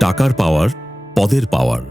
টাকার পাওয়ার, পদের পাওয়ার,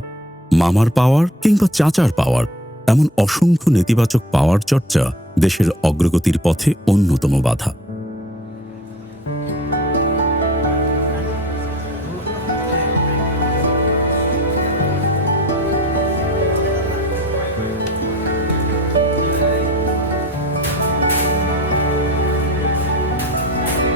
মামার পাওয়ার কিংবা চাচার পাওয়ার, এমন অসংখ্য নেতিবাচক পাওয়ার চর্চা দেশের অগ্রগতির পথে অন্যতম বাধা।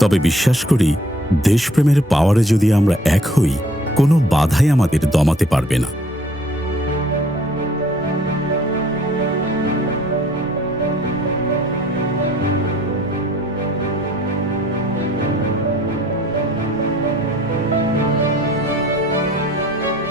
তবে বিশ্বাস করি দেশপ্রেমের পাওয়ারে যদি আমরা এক হই, কোনো বাধাই আমাদের দমাতে পারবে না।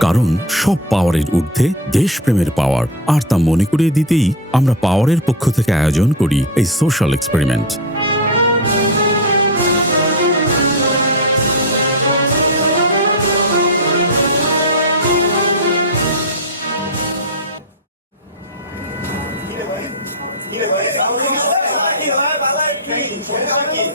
কারণ সব পাওয়ারের ঊর্ধ্বে দেশপ্রেমের পাওয়ার। আর তা মনে করিয়ে দিতেই আমরা পাওয়ারের পক্ষ থেকে আয়োজন করি এই সোশ্যাল এক্সপেরিমেন্ট।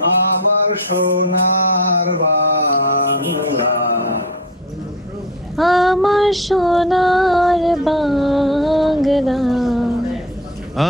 আমার সোনার বাংলা। আমার সোনার বাংলা।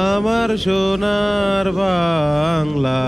আমার সোনার বাংলা।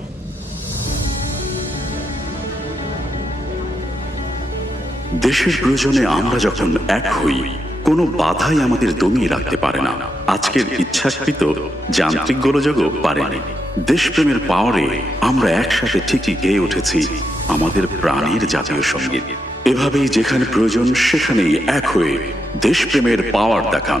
দেশের প্রয়োজনে আমরা যখন এক হই, কোনো বাধাই আমাদের দমিয়ে রাখতে পারে না। আজকের ইচ্ছাকৃত যান্ত্রিক গোলযোগও পারেনি। দেশপ্রেমের পাওয়ারে আমরা একসাথে ঠিকই গেয়ে উঠেছি আমাদের প্রাণের জাতীয় সংগীত। এভাবেই যেখানে প্রয়োজন, সেখানেই এক হয়ে দেশপ্রেমের পাওয়ার দেখান।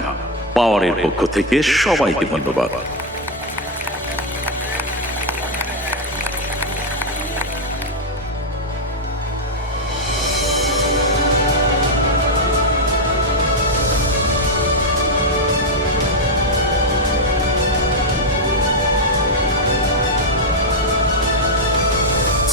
পাওয়ারের পক্ষ থেকে সবাইকে ধন্যবাদ।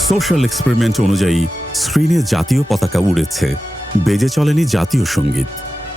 সোশ্যাল এক্সপেরিমেন্ট অনুযায়ী স্ক্রিনে জাতীয় পতাকা উড়েছে, বেজে চলেনি জাতীয় সংগীত।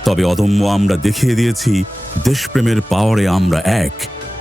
তবে অদম্য আমরা দেখিয়ে দিয়েছি, দেশপ্রেমের পাওয়ারে আমরা এক।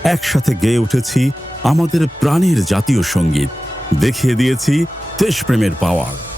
একসাথে গেয়ে উঠেছি আমাদের প্রাণের জাতীয় সংগীত। দেখিয়ে দিয়েছি দেশপ্রেমের পাওয়ার।